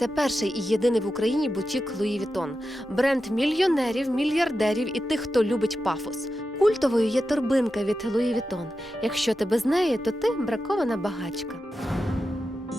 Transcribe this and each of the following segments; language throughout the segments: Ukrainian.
Це перший і єдиний в Україні бутік Луї Вітон. Бренд мільйонерів, мільярдерів і тих, хто любить пафос. Культовою є торбинка від Луї Вітон. Якщо ти без неї, то ти бракована багачка.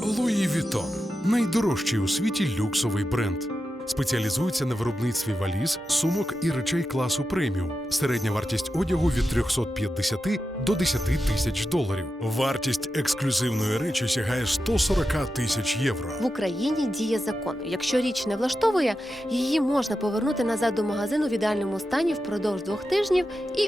Луї Вітон найдорожчий у світі люксовий бренд. Спеціалізується на виробництві валіз, сумок і речей класу преміум. Середня вартість одягу від 350 до 10 тисяч доларів. Вартість ексклюзивної речі сягає 140 тисяч євро. В Україні діє закон. Якщо річ не влаштовує, її можна повернути назад до магазину в ідеальному стані впродовж двох тижнів і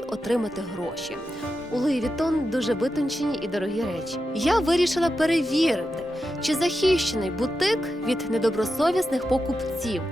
отримати гроші. У Луї Вітон дуже витончені і дорогі речі. Я вирішила перевірити, чи захищений бутик від недобросовісних покупців.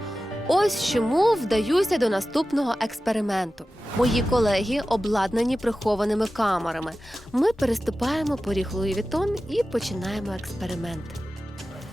Ось чому вдаюся до наступного експерименту. Мої колеги обладнані прихованими камерами. Ми переступаємо поріг Луї Вітон і починаємо експеримент.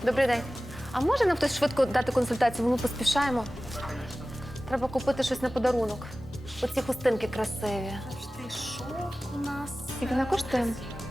Добрий день. А може нам хтось швидко дати консультацію? Бо Ми поспішаємо. Треба купити щось на подарунок. Оці хустинки красиві. Ти шок у нас. Скільки вона коштує?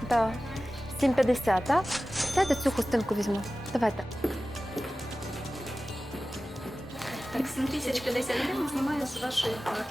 Так. 7,50, так? Дайте цю хустинку візьму. Давайте. Так, 7050 гривень знімаю з вашої карти.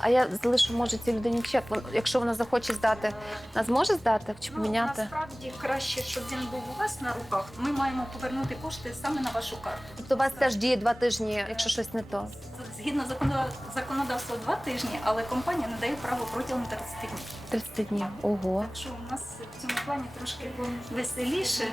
А я залишу, може, цій людині чек. Вон- Якщо вона захоче здати, вона зможе здати чи Ну, поміняти? насправді краще, щоб він був у вас на руках. Ми маємо повернути кошти саме на вашу карту. Тобто у вас теж діє два тижні, якщо щось не то. Згідно законо- законодавства два тижні, але компанія надає право протягом 30 днів. 30 днів. Ого. Так що у нас в цьому плані трошки веселіше.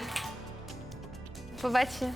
Побачення.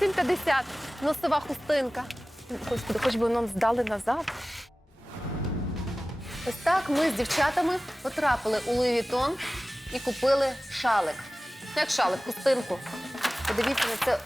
7,50. Носова хустинка. Господи, хоч би нам здали назад. Ось так ми з дівчатами потрапили у Луї Вітон і купили шалик. Ну, Як шалик, хустинку. Подивіться на це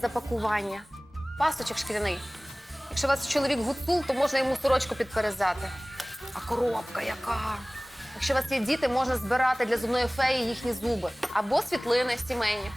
запакування. Пасочок шкіряний. Якщо у вас чоловік гуцул, то можна йому сорочку підперезати. А коробка яка? Якщо у вас є діти, можна збирати для зубної феї їхні зуби або світлини сімейні.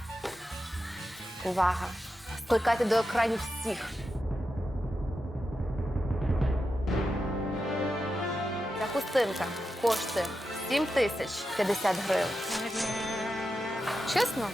Увага! Скликайте до екранів всіх. Ця хустинка коштує 7 тисяч 50 гривень. Чесно,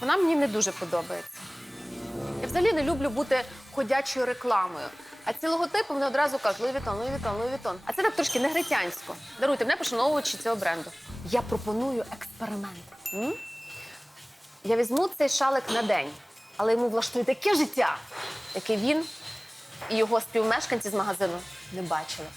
вона мені не дуже подобається. Я взагалі не люблю бути ходячою рекламою. А ці логотипи вони одразу кажуть Луї Вітон, Луї Вітон. А це так трошки негритянсько. Даруйте, мене пошановувачі цього бренду. Я пропоную експеримент. М? Я візьму цей шалик на день, але йому влаштую таке життя, яке він і його співмешканці з магазину не бачили.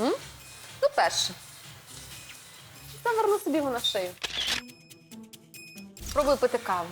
М? Ну, перше. Заверну собі його на шию. Спробую пити каву.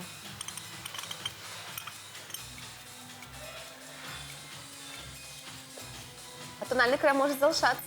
А тональний крем може залишатися.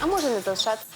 А може не залишатися.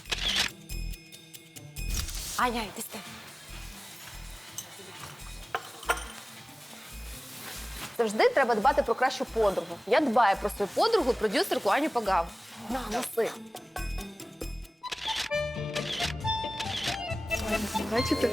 Аня, йди сюди. Завжди треба дбати про кращу подругу. Я дбаю про свою подругу, продюсерку Аню Пагаву. На, носи. Бачите?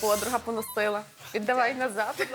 Подруга поносила. Віддавай назад.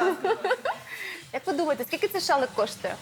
Як ви думаєте, скільки цей шалик коштує?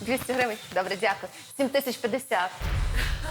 200 гривень. Добре, дякую. 7 тисяч 50.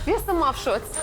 Я сама в шоці.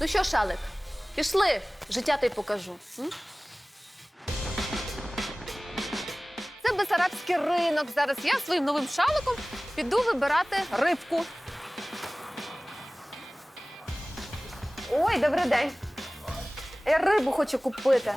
Ну що, шалик, пішли. Життя тобі покажу. М? Це Бесарабський ринок. Зараз я своїм новим шаликом піду вибирати рибку. Ой, добрий день. Я рибу хочу купити.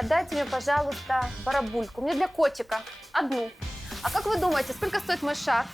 Отдайте мне, пожалуйста, барабульку. Мне для котика. Одну. А как вы думаете, сколько стоит мой шар?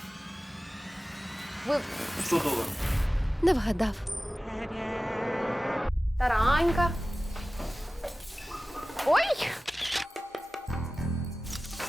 Вы... 100 доларів. Не вгадав. Таранька. Ой!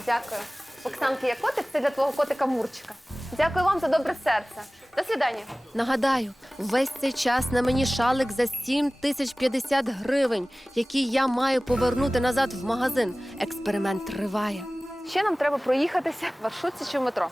Дякую. Оксанки, є котик, це для твого котика Мурчика. Дякую вам за добре серце. До свидання. Нагадаю, весь цей час на мені шалик за 7 тисяч 50 гривень, який я маю повернути назад в магазин. Експеримент триває. Ще нам треба проїхатися в маршрутці чи в метро.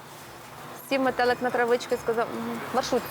Сів метелик на травичку і сказав «Мгм, маршрутці.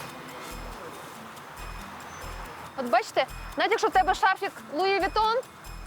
От бачите, навіть якщо в тебе шарфік Луї Вітон,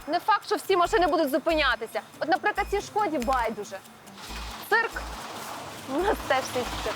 не факт, що всі машини будуть зупинятися. От, наприклад, цій шкоді байдуже. Цирк. У нас теж цей цирк.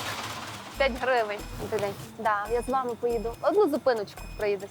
5 гривень. День. Да, я з вами поїду. Одну зупиночку проїдусь.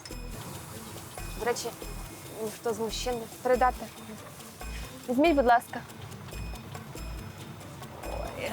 До речі, ніхто з мужчин передати. Візьміть, будь ласка. Ой.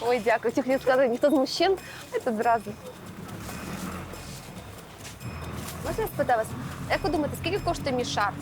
Ой, дякую. Хотів сказати, ніхто з мужчин. Я тут зразу. Можна я спитаю вас, як ви думаєте, скільки коштує мій шарф?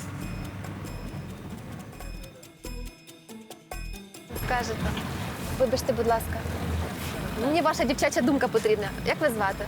Скажете. Вибачте, будь ласка. Мені ваша дівчача думка потрібна. Як ви звати?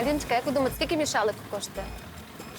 Аліночка, як ви думаєте, скільки мій шалик коштує?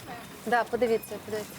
Так, да, подивіться, подивіться.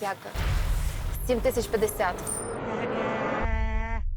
Дякую. 7050.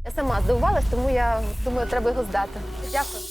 Я сама здивувалась, тому я думаю, треба його здати. Дякую.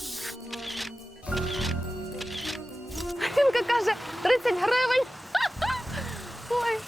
Жінка каже 30 гривень. Ой.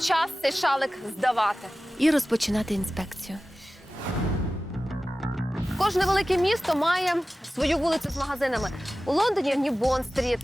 Час цей шалик здавати. І розпочинати інспекцію. Кожне велике місто має свою вулицю з магазинами. У Лондоні Нібон-стріт,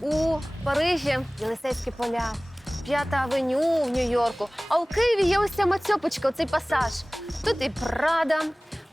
у Парижі Єлисейські поля, П'ята авеню в Нью-Йорку. А у Києві є ось ця мацьопочка, оцей пасаж. Тут і Прада,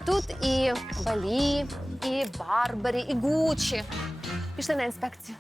тут і Балі, і Барбері, і Гуччі. Пішли на інспекцію.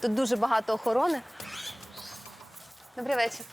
Тут дуже багато охорони. Добрий вечір.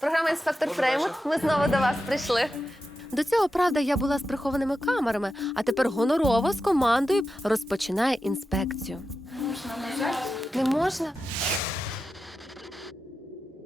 Програма інспектор Фреймут. Ми знову до вас прийшли. До цього, правда, я була з прихованими камерами, а тепер гонорово з командою розпочинає інспекцію. Можна. Не можна?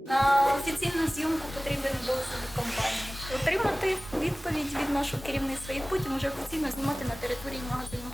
На офіційну зйомку потрібен досвід компанії. Отримати відповідь від нашого керівництва і потім вже офіційно знімати на території магазину.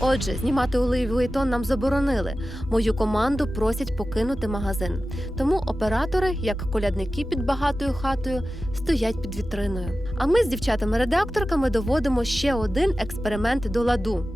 Отже, знімати у Вуїтон нам заборонили. Мою команду просять покинути магазин. Тому оператори, як колядники під багатою хатою, стоять під вітриною. А ми з дівчатами-редакторками доводимо ще один експеримент до ладу.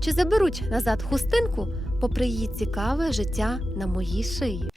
Чи заберуть назад хустинку, попри її цікаве життя на моїй шиї?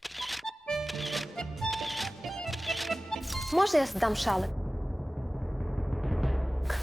Можна я здам шалик?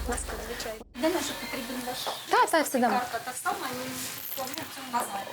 Ласка, звичайно. Де наша потрібен ваш Так, так, все дам. карта так само і повністю назад.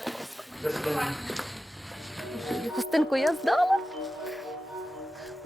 Хустинку я здала.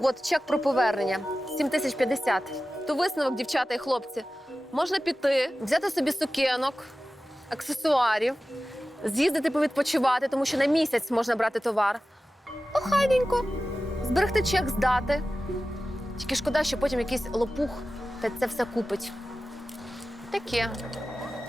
От чек про повернення 7050. То висновок, дівчата і хлопці. Можна піти, взяти собі сукенок, аксесуарів, з'їздити повідпочивати, тому що на місяць можна брати товар. Охайненько. Зберегти чек, здати. Тільки шкода, що потім якийсь лопух та це все купить. Таке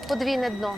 подвійне дно.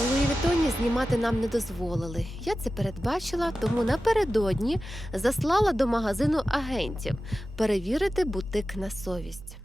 У Луї Вітоні знімати нам не дозволили. Я це передбачила, тому напередодні заслала до магазину агентів перевірити бутик на совість.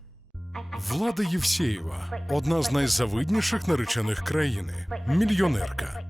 Влада Євсєєва одна з найзавидніших наречених країни. Мільйонерка.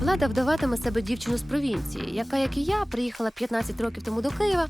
Влада вдаватиме себе дівчину з провінції, яка, як і я, приїхала 15 років тому до Києва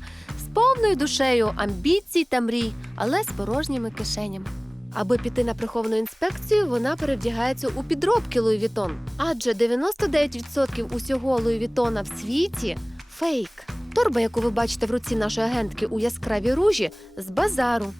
повною душею амбіцій та мрій, але з порожніми кишенями. Аби піти на приховану інспекцію, вона перевдягається у підробки Луї Вітон. Адже 99% усього Луї Вітона в світі фейк. Торба, яку ви бачите в руці нашої агентки у яскравій ружі, з базару.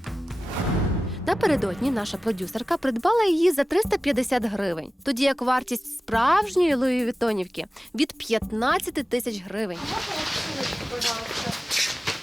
Напередодні наша продюсерка придбала її за 350 гривень, тоді як вартість справжньої Луї Вітонівки від 15 тисяч гривень.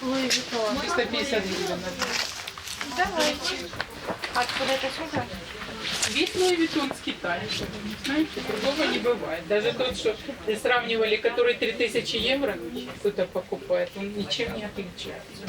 350 гривен. Откуда это сюда? Весь Луи Виттон с Китая. Знаете, другого не бывает. Даже тот, что сравнивали, который 3000 евро кто-то покупает, он ничем не отличается.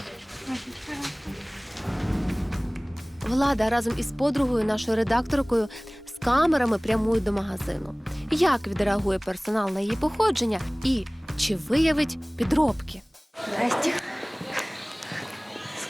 Влада разом із подругою, нашою редакторкою, з камерами прямують до магазину. Як відреагує персонал на її походження і чи виявить підробки? Здрасте.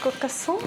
Показать.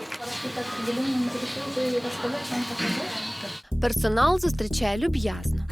Персонал зустрічає люб'язно.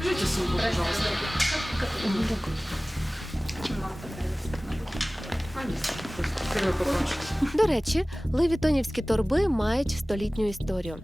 До речі, левітонівські торби мають столітню історію.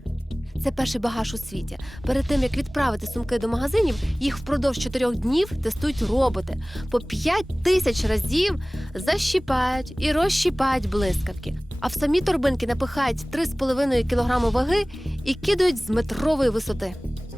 Це перший багаж у світі. Перед тим як відправити сумки до магазинів, їх впродовж чотирьох днів тестують роботи. По 5 тисяч разів защіпають і розщіпають блискавки. А в самі торбинки напихають 3,5 кг ваги і кидають з метрової висоти.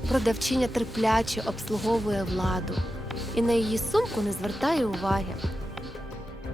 Продавчиня терпляче обслуговує владу і на її сумку не звертає уваги.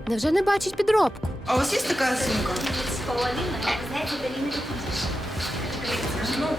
Невже не бачить підробку? А вас есть такая сумка? С половиной, знаете, Галина Лепутишина. Ну,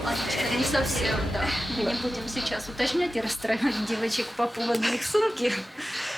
это не совсем, да. Мы не будем сейчас уточнять и расстраивать девочек по поводу их сумки.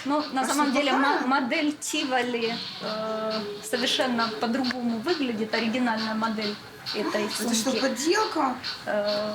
Но на самом деле мо- модель Тивали э, совершенно по-другому выглядит, оригинальная модель этой Это что, сумки. подделка? Э,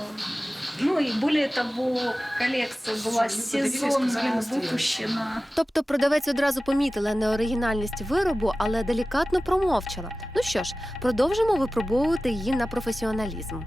Ну и более того, коллекция была сезонно выпущена. Тобто продавець одразу помітила неоригінальність виробу, але делікатно промовчала. Ну що ж, продовжимо випробовувати її на професіоналізм.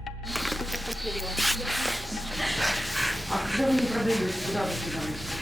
А когда вы не продаете? Куда вы кидаете?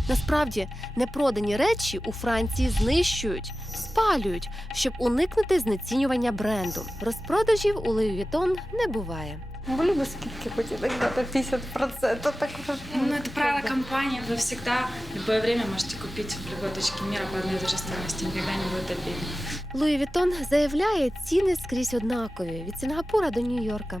Насправді непродані речі у Франції знищують, спалюють, щоб уникнути знецінювання бренду. Розпродажів у Louis Vuitton не буває. Были бы скидки хоть иногда 50%, так уже. Ну, это правило компании. Вы всегда, в любое время можете купить в любой точке мира по одной и той же стоимости. Никогда не будет обидно. Louis Vuitton заявляє, ціни скрізь однакові від Сінгапура до Нью-Йорка.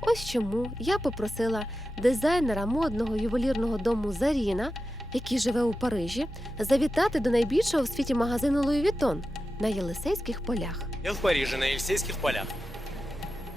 Ось чому я попросила дизайнера модного ювелірного дому Заріна, який живе у Парижі, завітати до найбільшого в світі магазину Louis Vuitton на Єлисейських полях. Я в Париже, на Елисейских полях.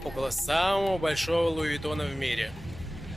Около самого большого Луи Виттона в мире.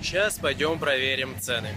Сейчас пойдем проверим цены.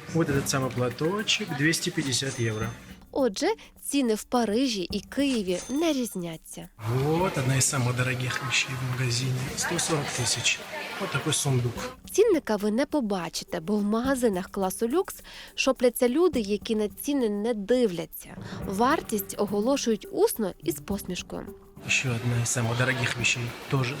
Вот этот самый платочек 250 евро. Отже, ціни в Парижі і Києві не різняться. Вот одна из самых дорогих вещей в магазине. 140 тысяч. Вот такой сундук. Цінника ви не побачите, бо в магазинах класу люкс шопляться люди, які на ціни не дивляться. Вартість оголошують усно і з посмішкою. Еще одна из самых дорогих вещей. Тоже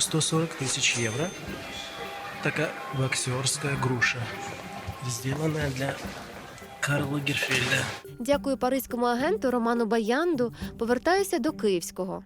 140 тысяч евро. Такая боксерская груша. Сделанная для Карла Герфельда. Дякую паризькому агенту Роману Баянду. Повертаюся до київського.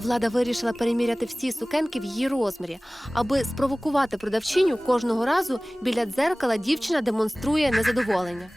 Влада вирішила переміряти всі сукенки в її розмірі, аби спровокувати продавчиню кожного разу біля дзеркала дівчина демонструє незадоволення.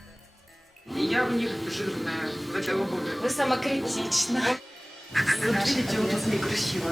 Я в них жирная, в этой обуви. Вы самокритичны. Вот видите, вот тут некрасиво.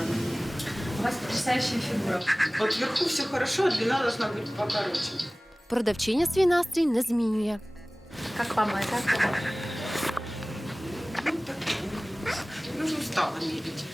У вас потрясающая фигура. Вот вверху все хорошо, а длина должна быть покороче. Продавчиня свій настрій не змінює. Как вам это? Ну, так, ну, уже устала мерить.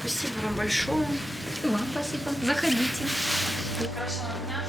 Спасибо вам большое. И вам спасибо. Заходите.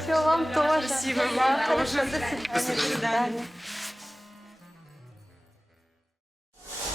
Все, вам тоже. Спасибо вам тоже. До свидания.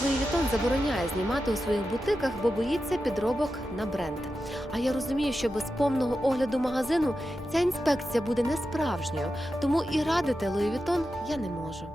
Луї Вітон забороняє знімати у своїх бутиках, бо боїться підробок на бренд. А я розумію, що без повного огляду магазину ця інспекція буде несправжньою, тому і радити Луї Вітон я не можу.